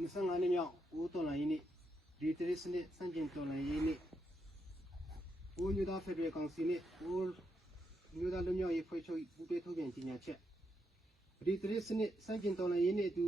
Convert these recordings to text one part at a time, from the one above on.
25နှစ်မြောက်အိုးတော်လိုင်းရေးနေ့ဒီတရစ်စနစ်စံကျင်တော်လိုင်းရေးနေ့အိုးညူသားဖက်ဒရယ်ကောင်စီနဲ့အိုးညူသားလူမျိုးရေးဖွဲ့ချုပ်ပူးတွဲထုတ်ပြန်ကြေညာချက်ဒီတရစ်စနစ်စံကျင်တော်လိုင်းရေးနေ့အတူ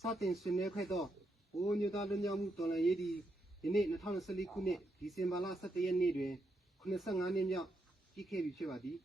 စတင်ဆွေးနွေးခဲ့သောအိုးညူသားလူမျိုးမှုတော်လိုင်းရေးဒီဒီနေ့2024ခုနှစ်ဒီဇင်ဘာလ17ရက်နေ့တွင်85နှစ်မြောက်ကြီးခဲ့ပြီဖြစ်ပါသည်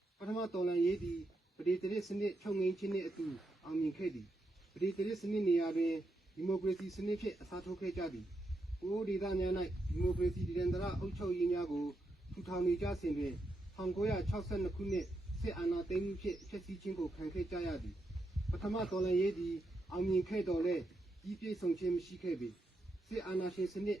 ပထမတော်လိုင်းရေးဒီပဒီတရစ်စနစ်ချုပ်ငင်းခြင်းနှင့်အတူအောင်မြင်ခဲ့သည်ပရိသေစနစ်နေရာတွင် ဒီမိုကရေစီစနစ်ဖြင့်အစားထိုးခဲ့ကြသည်။ကိုယ်ဒေသများ၌ဒီမိုကရေစီတည်တံ့အုပ်ချုပ်ရေးများကိုထူထောင်နေကြစဉ်တွင်1962ခုနှစ်စစ်အာဏာသိမ်းမှုဖြင့်ဖျက်ဆီးခြင်းကိုခံခဲ့ကြရသည်။ပထမတော်လှန်ရေးသည်အောင်မြင်ခဲ့တော်လဲကြီးပြည့်စုံခြင်းမရှိခဲ့ပေ။စစ်အာဏာရှင်စနစ်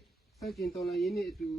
စန့်ကျင်တော်လှန်ရေးနှင့်အတူ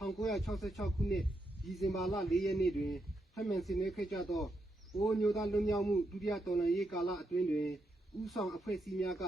1966ခုနှစ်ဒီဇင်ဘာလ4ရက်နေ့တွင်ဖက်မှန်ဆင်နွှဲခဲ့ကြသောအိုးမျိုးသားလွတ်မြောက်မှုဒုတိယတော်လှန်ရေးကာလအတွင်းတွင်ဥဆောင်အဖွဲ့အစည်းများက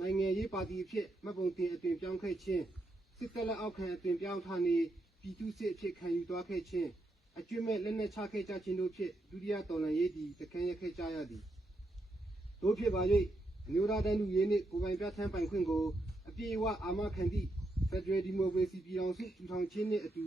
နိုင်ငံရေးပါတီအဖြစ်မှတ်ပုံတင်အသွင်ပြောင်းခဲ့ခြင်းစစ်တပ်လက်အောက်ခံအသွင်ပြောင်းထားနေပြည်သူစစ်အဖြစ်ခံယူသွားခဲ့ခြင်းအကျွင့်မဲ့လက်နက်ချခဲ့ကြခြင်းတို့ဖြင့်ဒုတိယတော်လှန်ရေးသည်တခမ်းရခဲ့ကြရသည်တို့ဖြစ်ပါ၍အမျိုးသားတန်းလူရေးနှင့်ကိုယ်ပိုင်ပြဋ္ဌာန်းပိုင်ခွင့်ကိုအပြည့်အဝအာမခံသည့်ဖက်ဒရယ်ဒီမိုကရေစီပြည်ထောင်စုထူထောင်ခြင်းနှင့်အတူ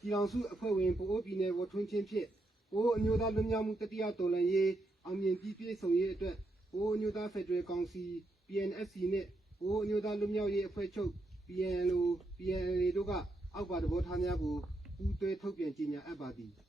ပြည်ထောင်စုအဖွဲ့ဝင်ပအိုးပြည်နယ်ဝထွန်းခြင်းဖြင့်ကိုယ်အမျိုးသားလွတ်မြောက်မှုတတိယတော်လှန်ရေးအောင်မြင်ပြီးပြည့်စုံရေးအတွက် ဘိုးညူသားဖက်ဒရယ်ကောင်စီ PNSC နဲ့ဘိုးညူသားလူမျိုးရေးအဖွဲ့ချုပ် PNLO PNLA တို့ကအောက်ပါသဘောထားများကိုပူးတွဲထုတ်ပြန်ကြေညာအပ်ပါသည်၁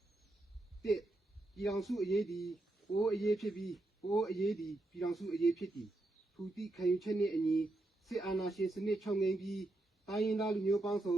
ပြည်အောင်စုအရေးဒီဘိုးအရေးဖြစ်ပြီးဘိုးအရေးဒီပြည်အောင်စုအရေးဖြစ်သည်ထူတိခံယူချက်နှင့်အညီစစ်အာဏာရှင်စနစ်ချုပ်ငိမ့်ပြီးတိုင်းရင်းသားလူမျိုးပေါင်းစုံ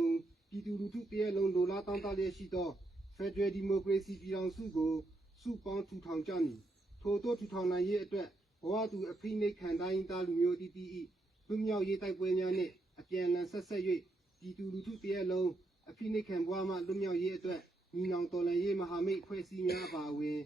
ပြည်သူလူထုတရက်လုံးလိုလားတောင်းတလျက်ရှိသော Federal Democracy ပြည်အောင်စုကိုစုပေါင်းထူထောင်ကြမည်ထို့သောထူထောင်နိုင်ရေးအတွက် ဘဝတူအဖိနှိတ်ခံတိုင်းသားလူမျိုးတီတီဤလူမျိုးရေးတိုက်ပွဲများနှင့်အပြန်အလှန်ဆက်ဆက်၍ပြည်သူလူထုတရက်လုံးအဖိနှိတ်ခံဘဝမှလူမျိုးရေးအတွက်ညီနောင်တော်လှန်ရေးမဟာမိတ်ဖွဲ့စည်းများပါဝင်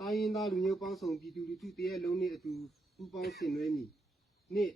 တိုင်းရင်းသားလူမျိုးပေါင်းစုံပြည်သူလူထုတရက်လုံးနှင့်အတူပူးပေါင်းဆင်နွှဲမည်နှစ်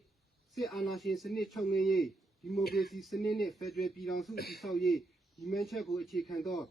စစ်အာဏာရှင်စနစ်ချုပ်ငင်းရေးဒီမိုကရေစီစနစ်နှင့်ဖက်ဒရယ်ပြည်ထောင်စုတည်ဆောက်ရေးဒီမှန်ချက်ကိုအခြေခံသော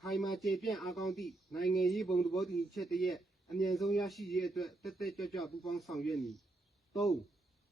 ခိုင်မာကျေပြန့်အားကောင်းသည့်နိုင်ငံရေးဘုံသဘောတူညီချက်တရက် အမြန်ဆုံးရရှိရေးအတွက်တက်တက်ကြွကြွပူးပေါင်းဆောင်ရွက်မည်။၃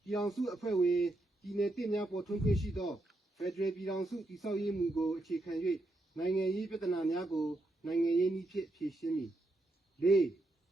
ပြည်အောင်စုအဖွဲ့ဝင်ပြည်내တင့်များပေါ်ထွန်းခွင့်ရှိသောဖက်ဒရယ်ပြည်အောင်စုတည်ဆောက်ရေးမူကိုအခြေခံ၍နိုင်ငံရေးပြဿနာများကိုနိုင်ငံရေးနည်းဖြင့်ဖြေရှင်းမည်။၄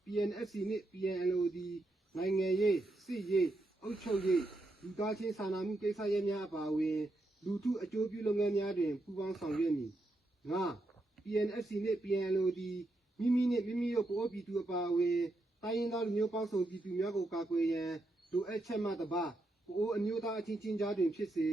PNSC နှင့် PNLO သည်နိုင်ငံရေးစစ်ရေးအုပ်ချုပ်ရေးလူသားချင်းစာနာမှုကိစ္စရပ်များအပါအဝင် လူထုအကျိုးပြုလုပ်ငန်းများတွင်ပူးပေါင်းဆောင်ရွက်မည်။၅ PNSC နှင့် PNLO သည် မိမိနှင့်မိမိတို့ကိုယ်ပြည်သူအပါအဝင်တိုင်းရင်းသားလူမျိုးပေါင်းစုံပြည်သူများကိုကာကွယ်ရန်လိုအပ်ချက်မှတပါကိုယ်အမျိုးသားအချင်းချင်းကြားတွင်ဖြစ်စေ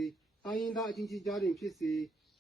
တိုင်းရင်းသားအချင်းချင်းကြားတွင်ဖြစ်စေ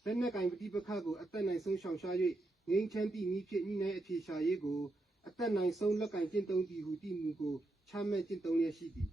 လက်နက်ကင်ပဋိပက္ခကိုအသက်နိုင်ဆုံးရှောင်ရှား၍ငြိမ်းချမ်းသည့်ဤဖြစ်ဤနိုင်အဖြေရှာရေးကိုအသက်နိုင်ဆုံးလက်ကင်ကျင့်သုံးသည်ဟုတည်မှုကိုချမှတ်ကျင့်သုံးရရှိသည်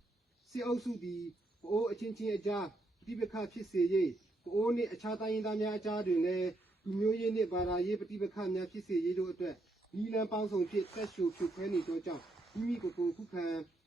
စစ်အုပ်စုသည်ကိုယ်အချင်းချင်းအကြားပဋိပက္ခဖြစ်စေ၍ကိုယ်နှင့်အခြားတိုင်းရင်းသားများအကြားတွင်လည်းလူမျိုးရေးနှင့်ဘာသာရေးပဋိပက္ခများဖြစ်စေရေးတို့အတွက် နီလန်ပေါင်းစုံဖြင့်တက်ရှူဖြုတ်ခွဲနေသောကြောင့်မိမိကိုယ်ကိုယ်ခုခံ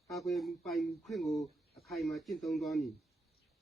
ကာကွယ်မှုပိုင်မှုခွင့်ကိုအခိုင်အမာကျင့်သုံးသွားမည်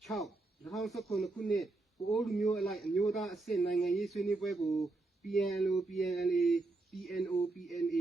6 2019ခုနှစ်ပိုအိုးလူမျိုးအလိုက်အမျိုးသားအဆင့်နိုင်ငံရေးဆွေးနွေးပွဲကို PNLO PNLA PNO PNA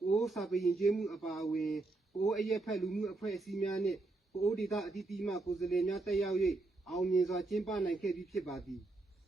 ပိုးစာပေရင်ကျေးမှုအပါအဝင်ပိုးအရက်ဖက်လူမှုအဖွဲ့အစည်းများနှင့်ပိုးဒေသအသီးသီးမှကိုယ်စားလှယ်များတက်ရောက်၍အောင်မြင်စွာကျင်းပနိုင်ခဲ့ပြီးဖြစ်ပါသည်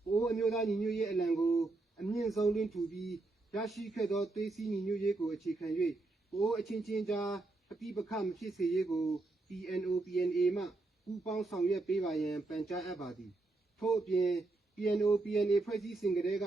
ပိုးအမျိုးသားညီညွတ်ရေးအလံကိုအမြင့်ဆုံးတွင်ထူပြီး ရရှိခဲ့သောသွေးစည်းညီညွတ်ရေးကိုအခြေခံ၍ကိုယ်အချင်းချင်းကြားပဋိပက္ခမဖြစ်စေရေးကို PNO PNA မှပူးပေါင်းဆောင်ရွက်ပေးပါရန်ပန်ကြားအပ်ပါသည်ထို့အပြင် PNO PNA ဖွဲ့စည်းစဉ်ကတည်းက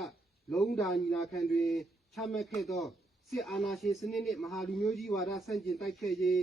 လုံးဓာညီလာခံတွင်ချမှတ်ခဲ့သောစစ်အာဏာရှင်စနစ်နှင့်မဟာလူမျိုးကြီးဝါဒဆန့်ကျင်တိုက်ဖျက်ရေး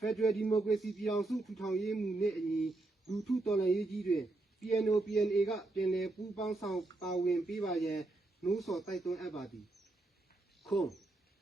Federal Democracy ပြည်အောင်စုထူထောင်ရေးမူနှင့်အညီလူထုတော်လှန်ရေးကြီးတွင် PNO PNA ကပြန်လည်ပူးပေါင်းဆောင်ပါဝင်ပေးပါရန်နှိုးဆော်တိုက်တွန်းအပ်ပါသည် ခွန်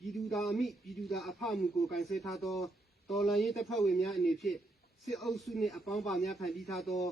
ပြည်သူသားအမိပြည်သူသားအဖမှုကိုကင်ဆယ်ထားသောတော်လှန်ရေးတပ်ဖွဲ့ဝင်များအနေဖြင့်စစ်အုပ်စုနှင့်အပေါင်းပါများဖန်တီးထားသော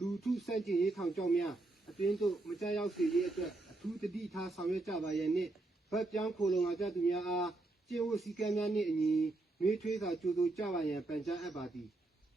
လူထုစန့်ကျင်ရေးထောင်ကြောက်များအတွင်းသို့မကြောက်ရောက်စေရေးအတွက်အထူးတတိထားဆောင်ရွက်ကြပါရန်နှင့်ဗတ်ပြောင်းခိုလုံလာကြသူများအားကျင့်ဝတ်စည်းကမ်းများနှင့်အညီနှွေးထွေးစွာကြိုးစားကြပါရန်ပန်ကြားအပ်ပါသည်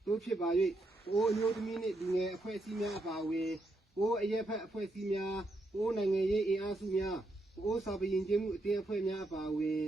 တို့ဖြစ်ပါ၍အိုးအမျိုးသမီးနှင့်လူငယ်အဖွဲ့အစည်းများအပါအဝင်အိုးအရက်ဖက်အဖွဲ့အစည်းများအိုးနိုင်ငံရေးအင်အားစုများ အိုးစာပရင်ကျင်းမှုအတင်းအဖွဲ့များအပါအဝင်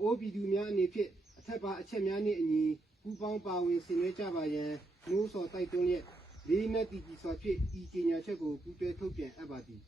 အိုးပြည်သူများအနေဖြင့်အထက်ပါအချက်များနှင့်အညီပူးပေါင်းပါဝင်ဆင်နွှဲကြပါရန်နှိုးဆော်တိုက်တွန်းလျက်လေးနက်တီကြီးစွာဖြင့်ဤကြေညာချက်ကိုပူးတွဲထုတ်ပြန်အပ်ပါသည်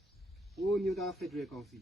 ။အိုးမျိုးသားဖက်ဒရယ်ကောင်စီ